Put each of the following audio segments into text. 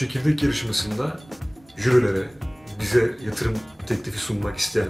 çekirdek yarışmasında jürilere, bize yatırım teklifi sunmak isteyen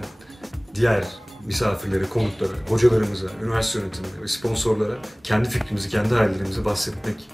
diğer misafirlere, konuklara, hocalarımıza, üniversite yönetimine ve sponsorlara kendi fikrimizi, kendi hayallerimizi bahsetmek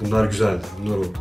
bunlar güzeldi, bunlar oldu.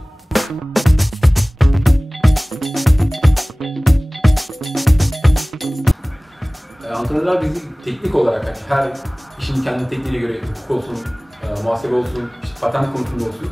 E, antrenörler bizi teknik olarak hani her işin kendi tekniğine göre hukuk olsun, e, muhasebe olsun, işte patent konusunda olsun.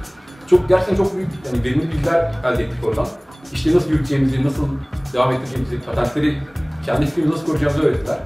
Çok gerçekten çok büyük yani verimli bilgiler elde ettik oradan. İşte nasıl yürüteceğimizi, nasıl devam ettireceğimizi, patentleri kendi fikrimizi nasıl koruyacağımızı öğrettiler.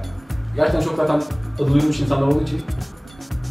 Gerçekten çok zaten adı duyulmuş insanlar olduğu için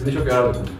bize çok yarar dokundu.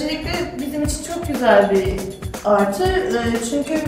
Öncelikle bizim için çok güzel bir artı. Ee, Çünkü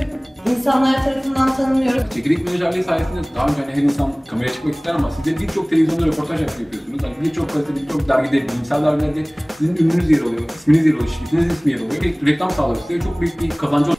insanlar tarafından tanınıyoruz. Çekirdek menajerliği sayesinde daha önce hani her insan kameraya çıkmak ister ama siz de birçok televizyonda röportaj yapıyorsunuz. Hani birçok gazetede, birçok dergide, bilimsel dergilerde sizin ürününüz yer alıyor, isminiz yer alıyor, şirketinizin ismi yer alıyor. Bir reklam sağlıyor size çok büyük bir kazancı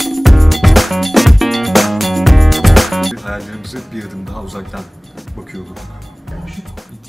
Hayallerimize bir adım daha uzaktan bakıyorduk.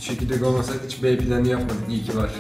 Çekirdek olmasa hiç B planı yapmadık. İyi ki var.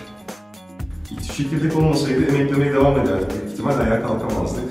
İTÜ çekirdek olmasaydı emeklemeye devam ederdik. İhtimal ayağa kalkamazdık.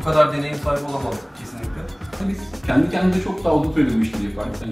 Bu kadar deneyim sahibi olamadık kesinlikle. Biz kendi kendimize çok daha uzun süredir bu işleri yapardık.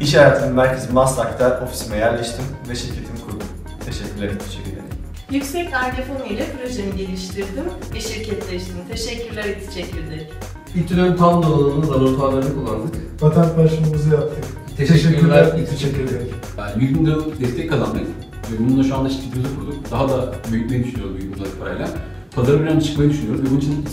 İş hayatının merkezi Maslak'ta ofisime yerleştim ve şirketimi kurdum. Teşekkürler İTÜ Çekirdek. Yüksek ARGE ile projemi geliştirdim ve şirketleştim. Teşekkürler Çekirdek. İTÜ'nün tam donanımlı laboratuvarlarını kullandık. Patent başvurumuzu yaptık. Teşekkürler İTÜ Çekirdek. yani 100 bin liralık destek kazandık. Ve bununla şu anda şirketimizi kurduk. Daha da büyütmeyi düşünüyoruz bu yıllık parayla. Pazara bir an çıkmayı düşünüyoruz ve bunun için İTÜ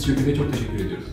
Çekirdek'e çok teşekkür ediyoruz.